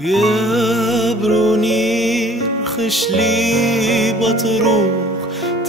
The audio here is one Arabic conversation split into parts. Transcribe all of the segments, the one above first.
يا بروني خش لي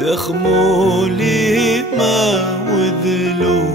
بطروخ تخمولي ما وذلوخ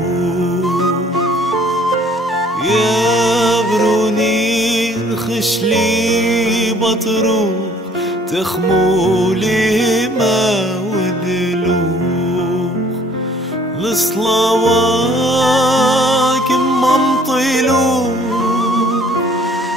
يا بروني خش لي بطروخ تخمولي ما وذلوخ الصلوات ممطلوخ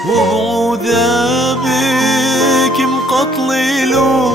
وبعوذا بك مقطللو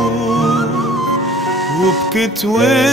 وبكتويك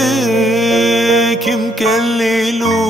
مكللو.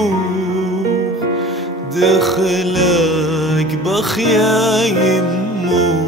دخلك بخيا يموخ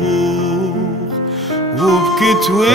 وبكتويك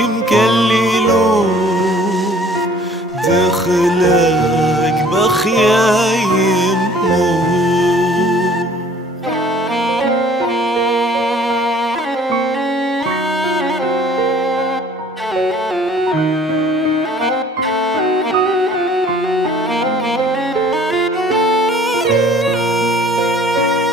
مكللو. دخلك بخيا يموخ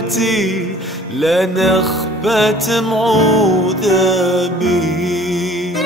خريبتي لنخبة معودة بي.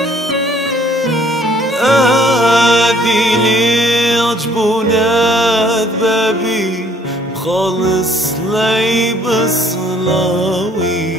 آدي لي عجبونا ذبابي مخلص لي بصلاوي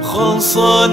مخلصاناي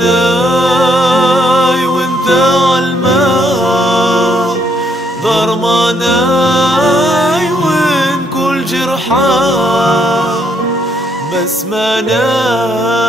بس ماناي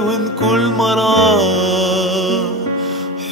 وين كل مرة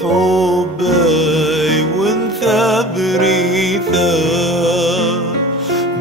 حبي وين ثبري ثاب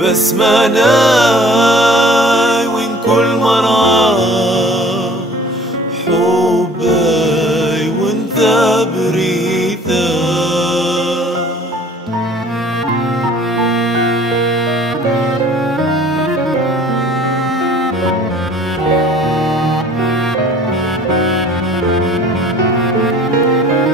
بس ماناي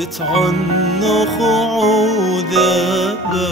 دت عنخ عذابا.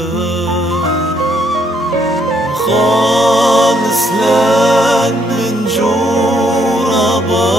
خالص لأن من جوربا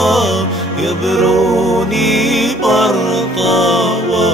يا بروني برطاوة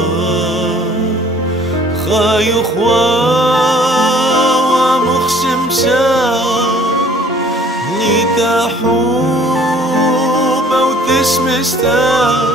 خايخ ومخشمشان لتحوب وتشمشتا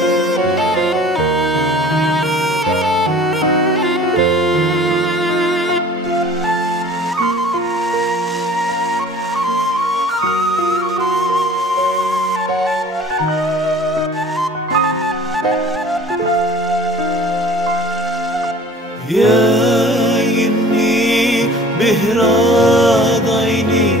يا يمي بهراد عيني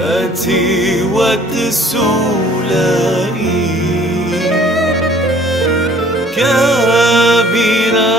أتي وتسولاي كبيرة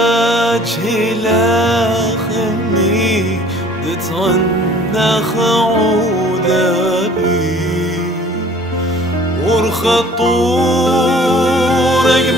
جهلا خمي دتغنى خعودة بي ورخ خطورك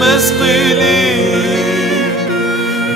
مسقيلي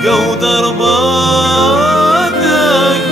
جو ضرباتك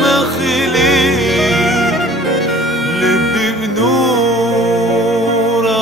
مخلي لبي بنورة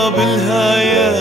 بالهيا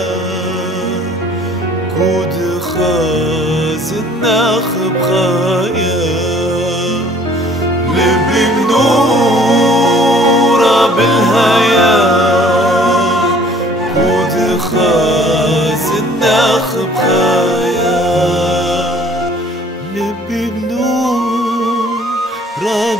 كود خازن بخايا لبي بنورة بالهيا كود خازن بخايا لبي بنورة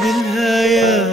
بالهيا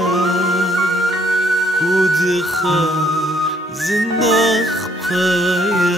كود خازن بخايا